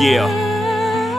yeah.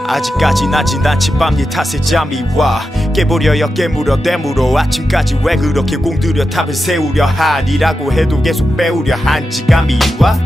아직까지 낮은 아침밤 네 탓에 잠이 와. 깨부려요 깨물어 대물어. 아침까지 왜 그렇게 공들여 탑을 세우려 하니라고 해도 계속 배우려 한지감이 와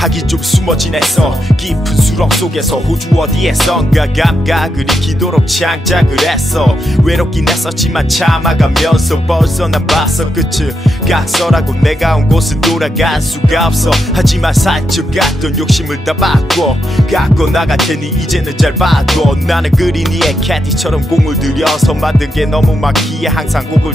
하기 좀 숨어 지냈어. 깊은 수렁 속에서 호주 어디에선가 감각을 익히도록 창작을 했어. 외롭긴 했었지만 참아가면서 벗어나 봤어 끝을 각서라고 내가 온 곳은 돌아갈 수가 없어. 하지만 살쪄 갔던 욕심을 다 바꿔. 갖고 나갈 테니 이제는 잘 봐도 나는 그린이의 캐디처럼 공을 들여서 만든 게 너무 많기에 항상 곡을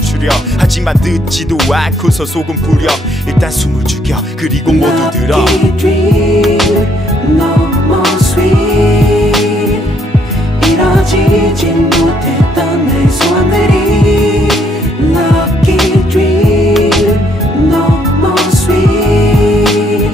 줄여 하지만 듣지도 않고서 소금 뿌려. 일단 숨을 죽여. 그리고 모두 들어 Lucky dream, no more sweet 이뤄지진 못했던 내 소원들이 Lucky dream, no more sweet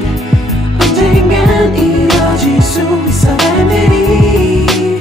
언젠간 이뤄질 수 있어 발매리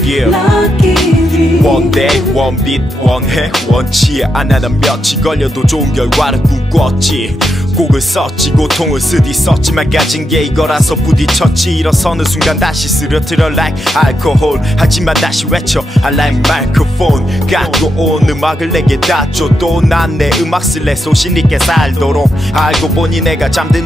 Yeah. Lucky dream 원대 원빛 원해 원치 않아 난 며칠 걸려도 좋은 결과를 꿈꿨지 곡을 썼지 고통을 쓰디 썼지만 가진 게 이거라서 부딪혔지. 일어서는 순간 다시 쓰러뜨려 like 알코올 하지만 다시 외쳐 I like microphone. 갖고 온 음악을 내게 다줘도 난 내 음악 쓸래. 소신있게 살도록 알고 보니 내가 잠든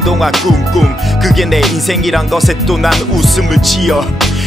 동안 꿈꿈. 그게 내 인생이란 것에 또 난 웃음을 지어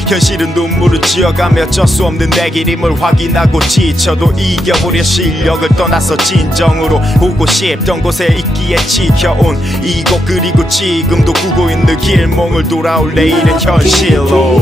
현실은 눈물을 지어가며 어쩔 수 없는 내 길임을 확인하고 지쳐도 이겨보려 실력을 떠나서 진정으로 오고 싶던 곳에 있기에 지켜온 이곳 그리고 지금도 꾸고 있는 길몽을 돌아올 내일은 현실로.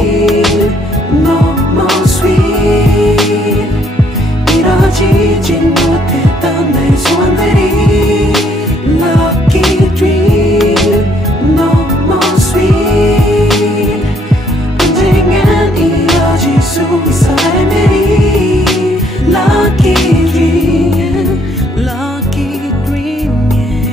No more sweet. 이뤄지진 못했던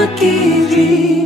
forgive me.